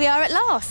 何?